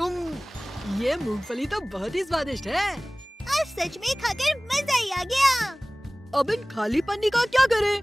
उम, ये मूंगफली तो बहुत ही स्वादिष्ट है। आज सच में खाकर मज़ा ही आ गया। अब इन खाली पन्नी का क्या करें?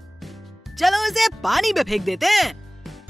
चलो इसे पानी में फेंक देते हैं।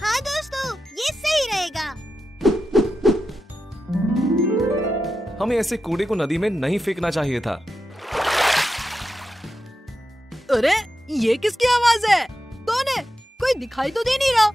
हाँ दोस्तों ये सही रहेगा। हमें ऐसे कूड़े को नदी में नहीं फेंकना चाहिए था। अरे ये किसकी आवाज़ है? कौन है? कोई दिखाई तो दे नहीं रहा।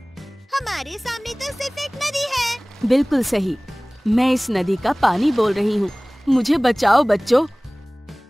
हमारे सामने तो सिर्फ़ एक नदी है। बिल्कुल सही। मैं इस नदी का पानी बोल रही हूँ। मुझे बचाओ बच्चों।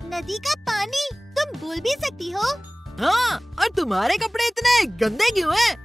नदी का पानी? तुम बोल भी सकती हो। हाँ और तुम्हारे कपड़े इतने गंदे क्यों हैं?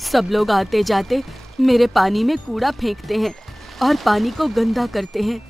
सब लोग आते जाते मेरे पानी में कूड़ा फेंकते हैं और पानी को गंदा करते हैं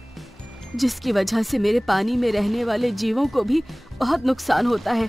जिसकी वजह से मेरे पानी में रहने वाले जीवों को भी बहुत नुकसान होता है।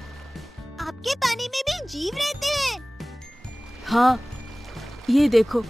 आपके पानी में भी जीव रहते हैं। हाँ ये देखो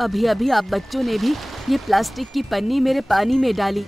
अभी अभी आप बच्चों ने भी ये प्लास्टिक की पन्नी मेरे पानी में डाली।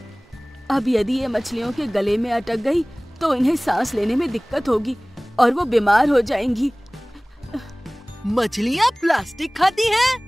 अब यदि ये मछलियों के गले में अटक गई तो इन्हें सांस लेने में दिक्कत होगी और वो बीमार हो जाएँगी। मछलियाँ प्लास्टिक खाती हैं?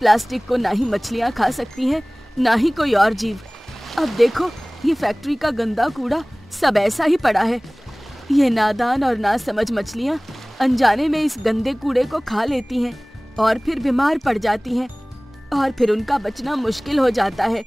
प्लास्टिक को ना ही मछलियाँ खा सकती हैं ना ही कोई और जीव। अब देखो ये फैक्ट्री का गंदा कूड़ा सब ऐसा ही पड़ा है। ये नादान और ना समझ मछलियाँ अनजाने में इस गंदे कूड़े को खा लेती हैं और फिर बीमार पड़ जाती हैं। और फिर उनका बचना मुश्किल हो जाता है।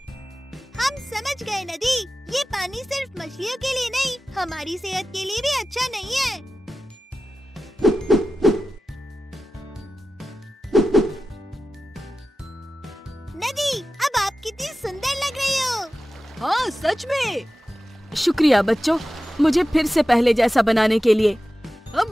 हम समझ गए नदी। ये पानी सिर्फ़ मछलियों के लिए नहीं हमारी सेहत के लिए भी अच्छा नहीं है। नदी अब आप कितनी सुंदर लग रही हो। हाँ सच में। शुक्रिया बच्चों मुझे फिर से पहले जैसा बनाने के लिए।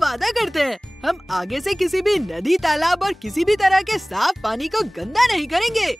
वादा करते हैं। हम आगे से किसी भी नदी तालाब और किसी भी तरह के साफ़ पानी को गंदा नहीं करेंगे।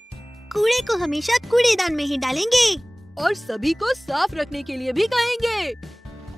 कूड़े को हमेशा कूड़ेदान में ही डालेंगे। और सभी को साफ़ रखने के लिए भी कहेंगे।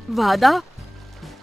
वादा?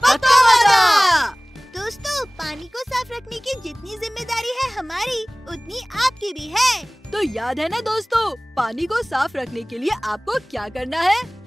पक्का वादा! दोस्तों पानी को साफ़ रखने की जितनी ज़िम्मेदारी है हमारी उतनी आपकी भी है। तो याद है ना दोस्तों पानी को साफ़ रखने के लिए आपको क्या करना है?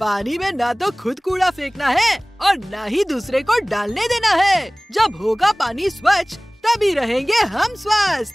पानी में ना तो खुद कूड़ा फेंकना है और ना ही दूसरे को डालने देना है। जब होगा पानी स्वच्छ, तभी रहेंगे हम स्वस्थ।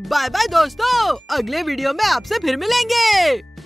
बाय बाय दोस्तों, अगले वीडियो में आपसे फिर मिलेंगे।